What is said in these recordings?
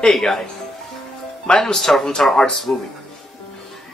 Hey guys, my name is Tar from Tara Arts Movie,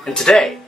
and today,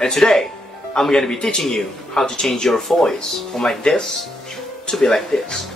and today, I'm gonna be teaching you how to change your voice from like this to be like this.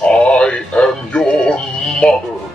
I am your mother,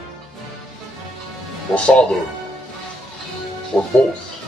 or father, or both.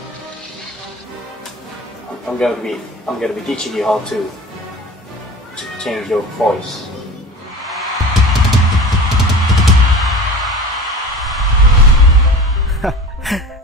I'm gonna be I'm gonna be teaching you how to to change your voice.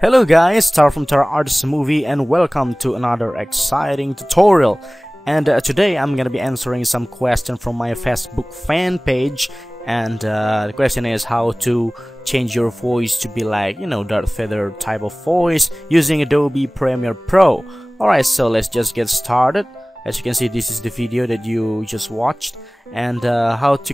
Hello guys, Star from Tara Arts Movie and welcome to another exciting tutorial. And uh, today I'm gonna be answering some question from my Facebook fan page and uh, the question is how to change your voice to be like, you know, Darth Vader type of voice using Adobe Premiere Pro. Alright, so let's just get started. As you can see, this is the video that you just watched and uh, how to,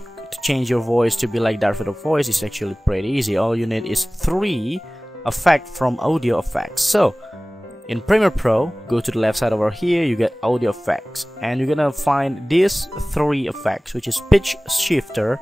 to change your voice to be like Darth Vader voice is actually pretty easy. All you need is three effect from audio effects. So in Premiere Pro, go to the left side over here, you get audio effects. And you're gonna find these three effects which is pitch shifter,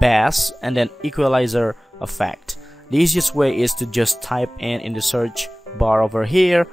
bass and then equalizer effect. The easiest way is to just type in in the search bar over here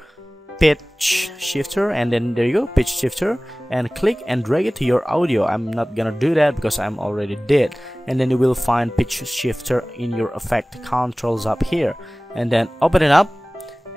pitch shifter and then there you go pitch shifter and click and drag it to your audio. I'm not gonna do that because I'm already did and then you will find pitch shifter in your effect controls up here. And then open it up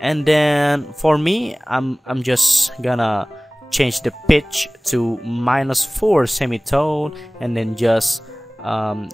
and then for me I'm I'm just gonna change the pitch to minus 4 semitone and then just um,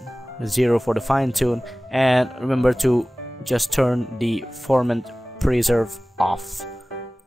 0 for the fine tune. And remember to just turn the formant preserve off.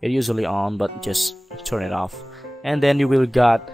It's usually on but just turn it off. And then you will got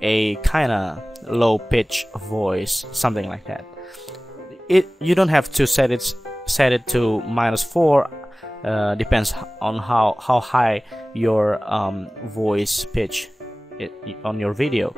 a kinda low pitch voice something like that. It you don't have to set it set it to minus 4 uh, depends on how how high your um, voice pitch it, on your video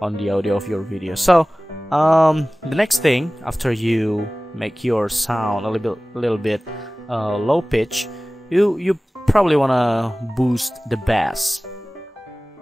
on the audio of your video. So um, the next thing after you make your sound a little bit, little bit uh, low pitch you you probably want to boost the bass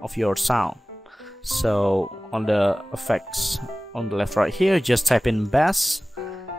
of your sound. So on the effects on the left right here just type in bass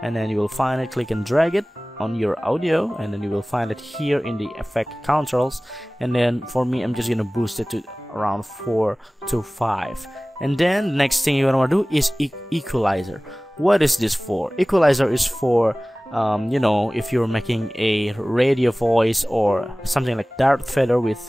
and then you will find it click and drag it on your audio and then you will find it here in the effect controls. And then for me I'm just gonna boost it to around 4 to 5 and then the next thing you want to do is e equalizer. What is this for? Equalizer is for um, you know if you're making a radio voice or something like Darth Vader with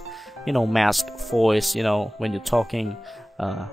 you know mask voice you know when you're talking uh,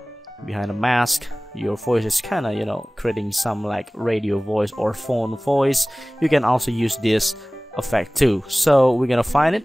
behind a mask your voice is kind of you know creating some like radio voice or phone voice. You can also use this effect too. So we're gonna find it.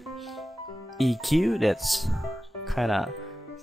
EQ that's kind of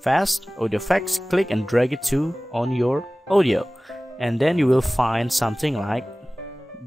fast. Audio effects click and drag it to on your audio. And then you will find something like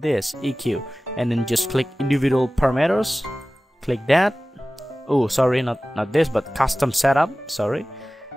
this EQ and then just click individual parameters. Click that. Oh sorry not not this but custom setup sorry.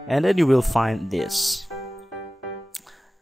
And then you will find this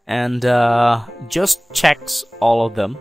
and uh, just checks all of them.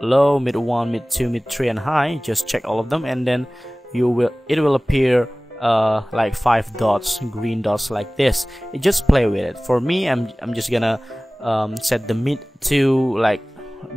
Low mid 1 mid 2 mid 3 and high just check all of them. And then you will it will appear uh, like five dots green dots like this. You just play with it. For me I'm, I'm just gonna um, set the mid 2 like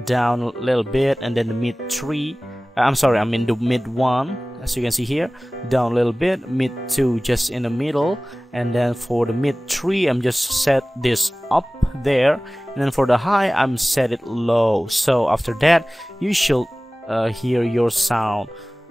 down a little bit and then the mid 3 uh, I'm sorry I'm in the mid 1 as you can see here down a little bit mid 2 just in the middle and then for the mid 3 I'm just set this up there and then for the high I'm set it low. So after that you should uh, hear your sound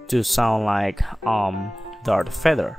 to sound like um, Darth Vader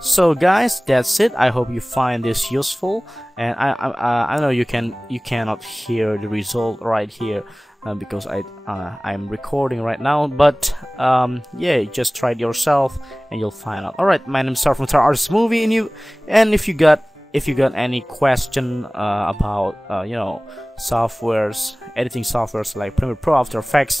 so guys that's it. I hope you find this useful and i i, I know you can you cannot hear the result right here uh, because i uh, i'm recording right now but um, yeah just try it yourself and you'll find out. All right my name is Star from Tara Arts movie and you and if you got if you got any question uh, about uh, you know softwares editing softwares like Premiere Pro After Effects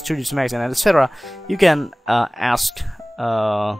3ds Max and etc you can uh, ask uh,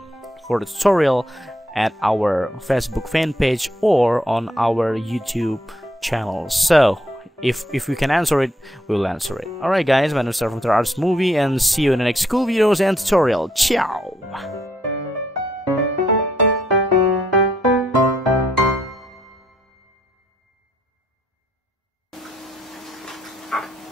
for the tutorial at our Facebook fan page or on our YouTube channel. So if if we can answer it, we'll answer it. Alright guys, my name is from Tara Arts Movie and see you in the next cool videos and tutorial. Ciao!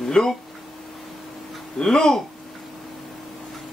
Luke, Luke,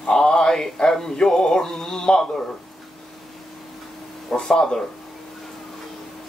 I am your mother, or father,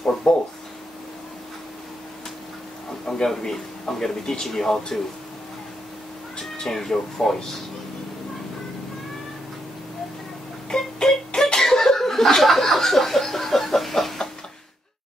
or both. I'm, I'm gonna be, I'm gonna be teaching you how to, to change your voice.